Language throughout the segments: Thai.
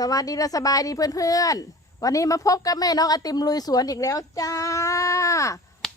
สวัสดีและสบายดีเพื่อนๆ วันนี้มาพบกับแม่น้องไอติมลุยสวนอีกแล้วจ้า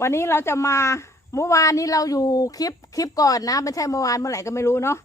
วันนี้เราจะมาเมื่อวานนี้เราอยู่คลิปคลิปก่อนนะไม่ใช่เมื่อวานเมื่อไหร่ก็ไม่รู้เนาะ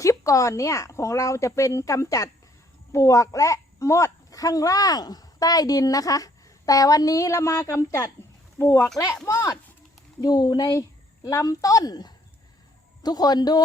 คลิปก่อนเนี่ยของเราจะเป็นกำจัดปวกและมดข้างล่างใต้ดินนะคะ แต่วันนี้เรามากำจัดปวกและมอดอยู่ในลำต้น ทุกคนดู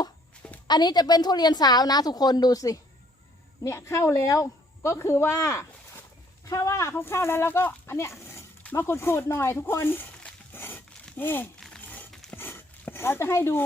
อันนี้จะเป็นทุเรียนสาวนะ ทุกคนดูสิ เนี่ยเข้าแล้ว ก็คือว่าถ้าว่าเขาเข้าแล้วแล้วก็ อันเนี้ยมาขูดๆหน่อยทุกคน นี่ เราจะให้ดู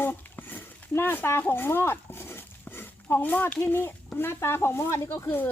หน้าตาของมอด ของมอดที่นี่หน้าตาของมอดนี่ก็คือ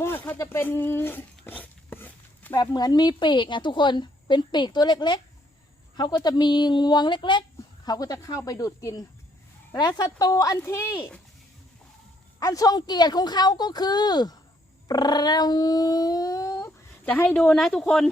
มอดเขาจะเป็นแบบเหมือนมีปีกอะทุกคนเป็นปีกตัวเล็กๆ เขาก็จะมีงวงเล็กๆ เขาก็จะเข้าไปดูดกิน และศัตรูอันที่ อันทรงเกียรติของเขาก็คือ ปรังจะให้ดูนะทุกคน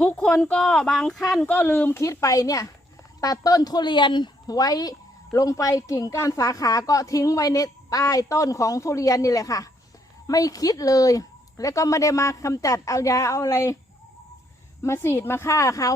ทุกคนก็บางท่านก็ลืมคิดไปเนี่ย ตัดต้นทุเรียนไว้ลงไปกิ่งก้านสาขาก็ทิ้งไว้ในใต้ต้นของทุเรียนนี่แหละค่ะ ไม่คิดเลย แล้วก็ไม่ได้มากำจัดเอายาเอาอะไร มาฉีดมาฆ่าเขา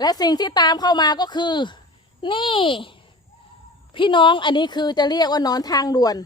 และสิ่งที่ตามเข้ามาก็คือ นี่ พี่น้องอันนี้คือจะเรียกว่านอนทางด่วน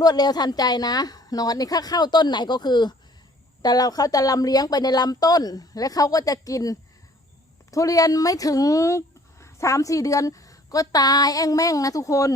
รวดเร็วทันใจนะ หนอนนี่ถ้าเข้าต้นไหนก็คือ แต่เราเขาจะลำเลี้ยงไปในลำต้น และเขาก็จะกิน ทุเรียนไม่ถึงสามสี่เดือน ก็ตายแอ่งแม่งนะทุกคน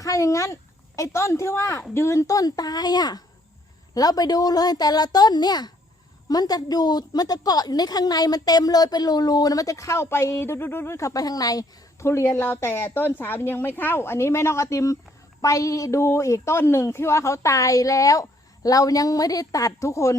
ถ้าอย่างนั้น ไอ้ต้นที่ว่ายืนต้นตายอะ่ะ เราไปดูเลยแต่ละต้นเนี่ย มันจะอยู่มันจะเกาะอยู่ในข้างในมันเต็มเลยเป็นรูๆนะมันจะเข้าไปดูดูดูเข้าไปข้างใน ทุเรียนเราแต่ต้นสาวยังไม่เข้า อันนี้แม่น้องอติม ไปดูอีกต้นหนึ่งที่ว่าเขาตายแล้ว เรายังไม่ได้ตัดทุกคน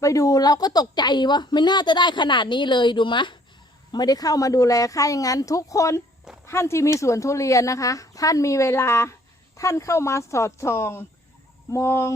ไปดูเราก็ตกใจว่าไม่น่าจะได้ขนาดนี้เลยดูมะ ไม่ได้เข้ามาดูแลค่าอย่างนั้น ทุกคนท่านที่มีสวนทุเรียนนะคะ ท่านมีเวลาท่านเข้ามาสอดส่อง มอง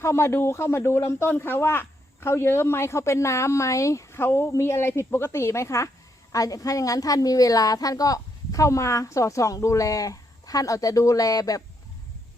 เข้ามาดูเข้ามาดูลำต้นเขาว่าเขาเยอะไหมเขาเป็นน้ำไหมเขามีอะไรผิดปกติไหมคะอ่าถ้าอย่างนั้นท่านมีเวลาท่านก็เข้ามาสอดส่องดูแล ท่านเอาจะดูแลแบบ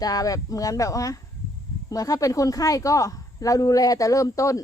จะแบบเหมือนแบบว่าเหมือนเขาเป็นคนไข้ก็เราดูแลแต่เริ่มต้น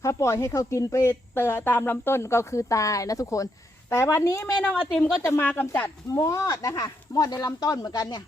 เขาปล่อยให้เขากินไปเตอตามลำต้นก็คือตายนะทุกคน แต่วันนี้แม่น้องอติมก็จะมากำจัดมอดนะคะมอดในลำต้นเหมือนกันเนี่ย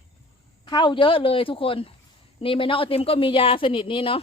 เข้าเยอะเลยทุกคน นี่แม่น้องอติมก็มียาสนิทนี้เนาะ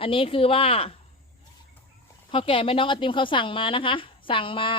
อันนี้คือว่าพอแก่แม่น้องอติมเขาสั่งมานะคะ สั่งมา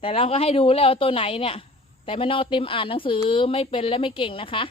แต่เราก็ให้ดูแล้วตัวไหนเนี่ย แต่แม่นอติมอ่านหนังสือไม่เป็นและไม่เก่งนะคะ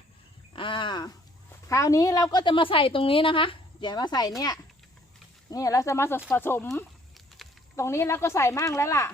อ่า คราวนี้เราก็จะมาใส่ตรงนี้นะคะ เดี๋ยวมาใส่เนี่ย นี่เราจะมาผสม ตรงนี้แล้วก็ใส่มั่งแล้วล่ะ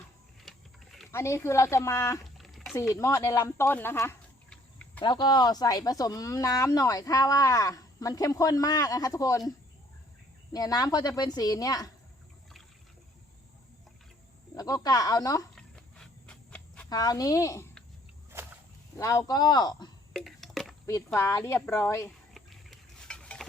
อันนี้คือเราจะมาสีดมอดในลำต้นนะคะ แล้วก็ใส่ผสมน้ำหน่อยค่ะว่า มันเข้มข้นมากนะคะ ทุกคน เนี่ยน้ำก็จะเป็นสีเนี้ยแล้วก็กะเอาเนาะ คราวนี้ เราก็ปิดฝาเรียบร้อย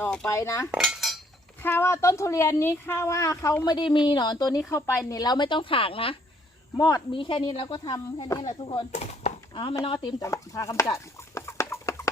ต่อไปนะถ้าว่าต้นทุเรียนนี้ถ้าว่าเขาไม่ได้มีหนอนตัวนี้เข้าไปเนี่ยเราไม่ต้องถากนะมอดมีแค่นี้เราก็ทำแค่นี้แหละทุกคนอ๋อไม่ต้องติมแต่พากำจัด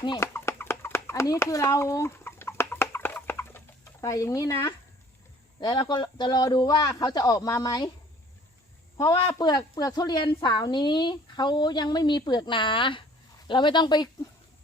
นี่ อันนี้คือเราใส่อย่างนี้นะ แล้วเราก็จะรอดูว่าเขาจะออกมาไหม เพราะว่าเปลือกเปลือกทุเรียนสาวนี้เขายังไม่มีเปลือกหนา เราไม่ต้องไป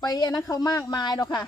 ไปอันนั้นเขามากมายหรอกค่ะ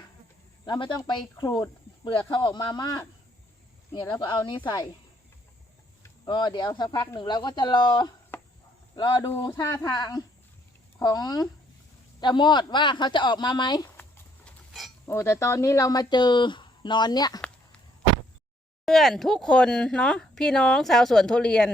เราไม่ต้องไปขูดเปลือกเขาออกมามาก เนี่ยแล้วก็เอานี้ใส่ก็เดี๋ยวสักพักหนึ่งเราก็จะรอ รอดูท่าทางของจะมอดว่าเขาจะออกมาไหม โอ้แต่ตอนนี้เรามาเจอนอนเนี่ย เพื่อนทุกคนเนาะพี่น้องชาวสวนทุเรียน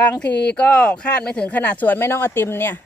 บางทีก็คาดไม่ถึงขนาดสวนแม่น้องอติมเนี่ย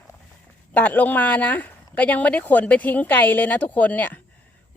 ตัดลงมานะ ก็ยังไม่ได้ขนไปทิ้งไกลเลยนะทุกคนเนี่ย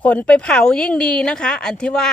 ขนไปเผายิ่งดีนะคะ อันที่ว่า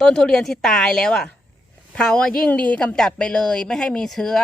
ต้นทุเรียนที่ตายแล้วอะ่ะ เผาอะยิ่งดีกำจัดไปเลยไม่ให้มีเชื้อ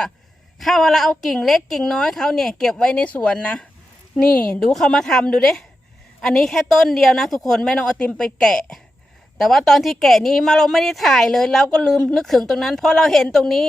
ถ้าว่าเราเอากิ่งเล็กกิ่งน้อยเขาเนี่ยเก็บไว้ในสวนนะ นี่ดูเขามาทำดูดิอันนี้แค่ต้นเดียวนะ ทุกคนแม่น้องอติมไปแกะ แต่ว่าตอนที่แกะนี้มาเราไม่ได้ถ่ายเลยเราก็ลืมนึกถึงตรงนั้น เพราะเราเห็นตรงนี้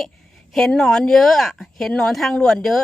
เห็นหนอนเยอะอะเห็นหนอนทางหลวนเยอะ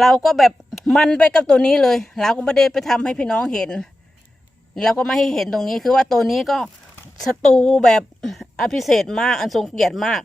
เราก็แบบ มันไปกับตัวนี้เลย เราก็ไม่ได้ไปทำให้พี่น้องเห็น เราก็ไม่ให้เห็นตรงนี้คือว่าตัวนี้ก็ศัตรูแบบอภิเศษมากอันทรงเกียรติมาก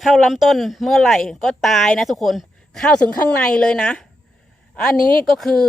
เข้าลำต้นเมื่อไหร่ก็ตายนะทุกคนเข้าถึงข้างในเลยนะ อันนี้ก็คือ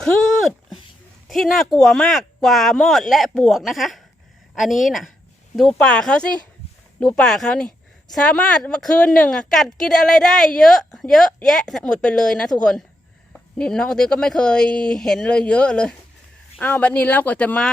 พืชที่น่ากลัวมากกว่ามอดและปวกนะคะ อันนี้นะดูป่าเขาสิ ดูป่าเขานี่ สามารถคืนหนึ่งกัดกินอะไรได้ เยอะ เยอะแยะหมดไปเลยนะทุกคน นี่น้องติ๊กก็ไม่เคยเห็นเลยเยอะเลย เอาบัดนี้เราก็จะมา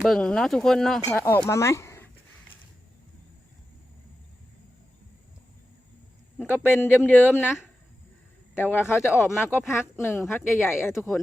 เบิ่งเนาะทุกคนเนาะว่าออกมาไหมมันก็เป็นเยิ้มๆนะ แต่ว่าเขาจะออกมาก็พักหนึ่งพักใหญ่ๆอะทุกคน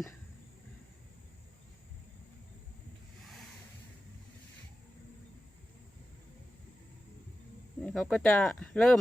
นี่เขาก็จะเริ่ม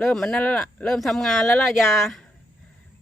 เริ่มมันนั่นแล้วล่ะ เริ่มทำงานแล้วล่ะยา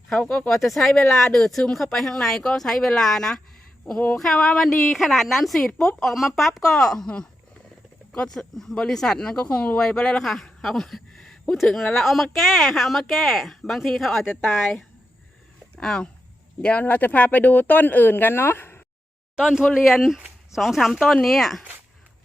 เขาก็กว่าจะใช้เวลาเดูดซึมเข้าไปข้างในก็ใช้เวลานะโอ้โหแค่ว่ามันดีขนาดนั้นสีดปุ๊บออกมาปั๊บก็ ก็บริษัทนั้นก็คงรวยไปแล้วล่ะค่ะเขาพูดถึงแล้วเราเอามาแก้ค่ะเอามาแก้ บางทีเขาอาจจะตายอ้าวเดี๋ยวเราจะพาไปดูต้นอื่นกันเนาะต้นทุเรียนสองสามต้นนี้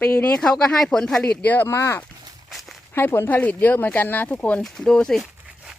ปีนี้เขาก็ให้ผลผลิตเยอะมาก ให้ผลผลิตเยอะเหมือนกันนะทุกคนดูสิ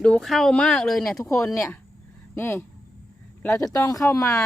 ดูเข้ามากเลยเนี่ยทุกคนเนี่ย นี่ เราจะต้องเข้ามา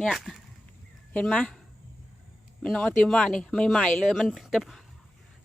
เนี่ย เห็นไหมไม่น้องอติมว่านี่ใหม่ๆเลย มันจะ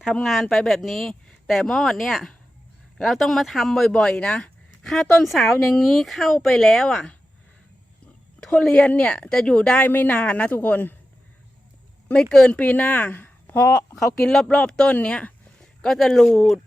ทำงานไปแบบนี้ แต่มอดเนี่ย เราต้องมาทำบ่อยๆนะถ้าต้นสาวอย่างนี้เข้าไปแล้วอะ ทุเรียนเนี่ยจะอยู่ได้ไม่นานนะทุกคน ไม่เกินปีหน้า เพราะเขากินรอบๆต้นเนี้ย ก็จะหลูด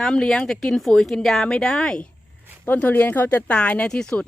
น้ำเลี้ยงจะกินฝุ่ยกินยาไม่ได้ ต้นทุเรียนเขาจะตายในที่สุด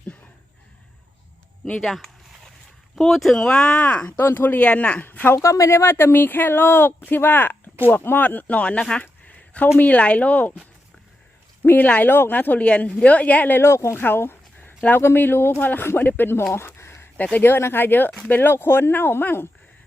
นี่จ้ะพูดถึงว่าต้นทุเรียนน่ะเขาก็ไม่ได้ว่าจะมีแค่โรคที่ว่าปวกมอดหนอนนะคะเขามีหลายโรคมีหลายโรคนะทุเรียน เยอะแยะเลยโรคของเขาเราก็ไม่รู้เพราะเราไม่ได้เป็นหมอ แต่ก็เยอะนะคะ เยอะเป็นโรคโคนเน่ามั่ง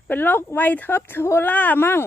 เป็นโรคไวเทิร์บโทล่ามั่ง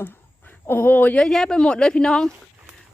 โอ้โห เยอะแยะไปหมดเลยพี่น้อง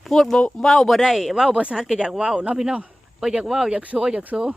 พูดบ่เว้าบ่ได้เว้าบ่ซัดก็อยากเว้าเนาะพี่น้อง ก็อยากว้าวอยากโชว์อยากโชว์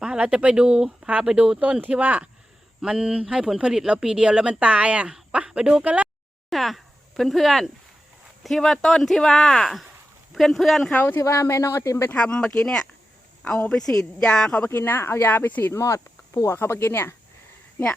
ป้าเราจะไปดูพาไปดูต้นที่ว่า มันให้ผลผลิตเราปีเดียวแล้วมันตายอะไปะไปดูกันเลยค่ะ เพื่อนๆที่ว่าต้นที่ว่า เพื่อนๆเขาที่ว่าแม่น้องอติมไปทำเมื่อกี้เนี่ย เอาไปฉีดยาเขาไปกินนะเอายาไปฉีดมอดผัวเขาไปกินเนี่ย เนี่ย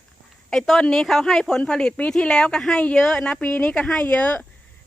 ไอ้ต้นนี้เขาให้ผลผลิตปีที่แล้วก็ให้เยอะนะ ปีนี้ก็ให้เยอะ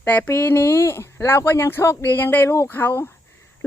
แต่ปีนี้เราก็ยังโชคดียังได้ลูกเขา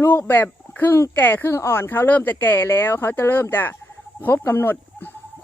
ลูกแบบ ครึ่งแก่ครึ่งอ่อนเขาเริ่มจะแก่แล้วเขาจะเริ่มจะครบกำหนด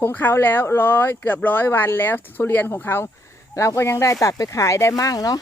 ของเขาแล้วร้อยเกือบร้อยวันแล้วทุเรียนของเขา เราก็ยังได้ตัดไปขายได้มั่งเนาะ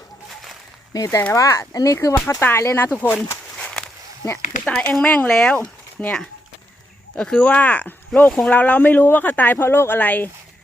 นี่แต่ว่า อันนี้คือว่าเขาตายเลยนะทุกคน เนี่ยคือตายแองแม่งแล้ว เนี่ย ก็คือว่าโรคของเราเราไม่รู้ว่าเขาตายเพราะโรคอะไร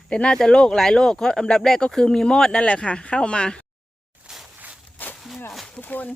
แต่น่าจะโรคหลายโรคเขาอันดับแรกก็คือมีมอดนั่นแหละค่ะ เข้ามานี่แหละทุกคน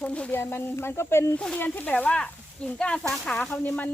ต้นทุเรียนมันมันก็เป็นทุเรียนที่แบบว่ากิ่งก้านสาขาเขานี่มัน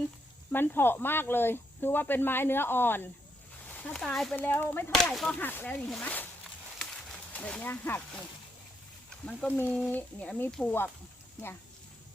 มันเพาะมากเลย คือว่าเป็นไม้เนื้ออ่อน ถ้าตายไปแล้วไม่เท่าไหร่ก็หักแล้วนี่เห็นไหมแบบเนี้ยหัก มันก็มีเนี่ยมีปวกเนี่ย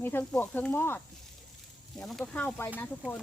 มีทั้งปวกทั้งมอด เดี๋ยวมันก็เข้าไปนะทุกคน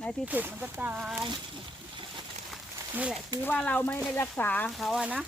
ในที่สุดมันก็ตาย นี่แหละคือว่าเราไม่ได้รักษาเขาอะนะ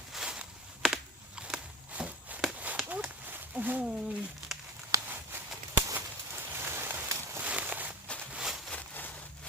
อุ๊บ โอ้โห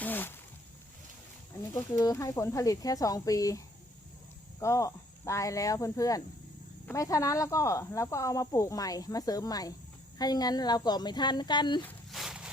นี่อันนี้ก็คือให้ผลผลิตแค่สองปี ก็ตายแล้วเพื่อนๆ ไม่เท่านั้นแล้วก็เราก็เอามาปลูกใหม่มาเสริมใหม่ถ้าอย่างนั้นเราก็ไม่ทันกัน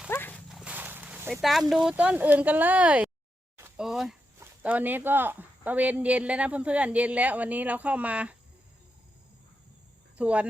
ไปไปตามดูต้นอื่นกันเลย โอ้ยตอนนี้ก็ตะเวนเย็นแล้วนะเพื่อนๆ เย็นแล้ววันนี้เราเข้ามาสวน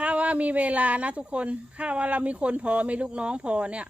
ถ้าว่ามีเวลานะทุกคน ถ้าว่าเรามีคนพอมีลูกน้องพอเนี่ย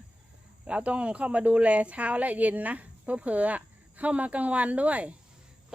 เราต้องเข้ามาดูแลเช้าและเย็นนะเพื่อเผอๆอเข้ามากลางวันด้วย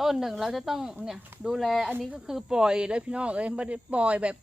ต้นหนึ่งเราจะต้องเนี่ย ดูแลอันนี้ก็คือปล่อยเลยพี่น้องเอ้ยไม่ได้ปล่อยแบบ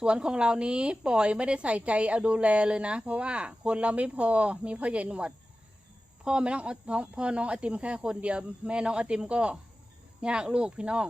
สวนของเรานี้ปล่อยไม่ได้ใส่ใจเอาดูแลเลยนะ เพราะว่าคนเราไม่พอมีพ่อใหญ่หนวด พ่อแม่น้องพ่อน้องอติมแค่คนเดียว แม่น้องอติมก็ยากลูกพี่น้อง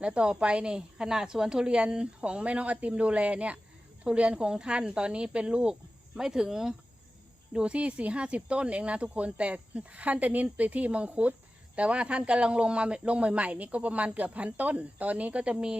และต่อไปนี่ ขนาดสวนทุเรียนของแม่น้องอติมดูแลเนี่ย ทุเรียนของท่านตอนนี้เป็นลูกไม่ถึงอยู่ที่สี่ห้าสิบต้นเองนะทุกคนแต่ท่านจะน้นไปที่มังคุด แต่ว่าท่านกำลังลงมาลงใหม่ๆ นี่ก็ประมาณเกือบพันต้น ตอนนี้ก็จะมี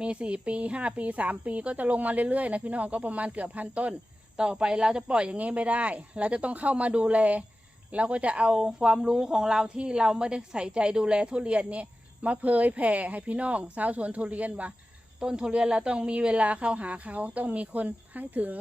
มีสี่ปีห้าปีสามปีก็จะลงมาเรื่อยๆนะพี่น้องก็ประมาณเกือบพันต้น ต่อไปเราจะปล่อยอย่างนี้ไม่ได้ เราจะต้องเข้ามาดูแลเราก็จะเอาความรู้ของเราที่เราไม่ได้ใส่ใจดูแลทุเรียนนี้ มาเผยแผ่ให้พี่น้องชาวสวนทุเรียนว่า ต้นทุเรียนเราต้องมีเวลาเข้าหาเขาต้องมีคนให้ถึง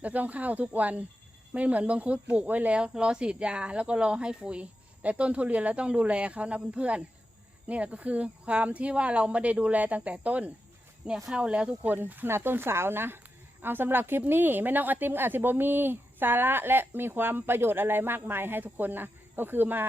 เราต้องเข้าทุกวัน ไม่เหมือนบางคุดปลูกไว้แล้ว รอฉีดยาแล้วก็รอให้ปุ๋ยแต่ต้นทุเรียนเราต้องดูแลเขานะเพื่อนๆนี่แหละก็คือความที่ว่าเราไม่ได้ดูแลตั้งแต่ต้น เนี่ยเข้าแล้วทุกคนขนาดต้นสาวนะ เอาสำหรับคลิปนี้แม่น้องอาติมอาจจะบ่มีสาระและมีความประโยชน์อะไรมากมายให้ทุกคนนะก็คือมา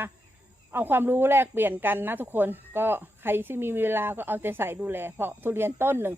เอาความรู้แลกเปลี่ยนกันนะทุกคนก็ใครที่มีเวลาก็เอาใจใส่ดูแล เพราะทุเรียนต้นหนึ่ง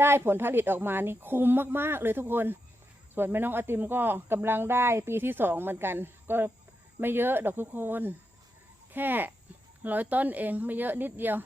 ได้ผลผลิตออกมานี่คุ้มมากๆเลยทุกคน ส่วนแม่น้องอติมก็กำลังได้ปีที่สองเหมือนกัน ก็ไม่เยอะดอกทุกคน แค่ร้อยต้นเองไม่เยอะนิดเดียว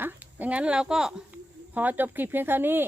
อะอย่างนั้นเราก็ขอจบคลิปเพียงเท่านี้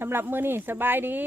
สำหรับมือนี้สบายดี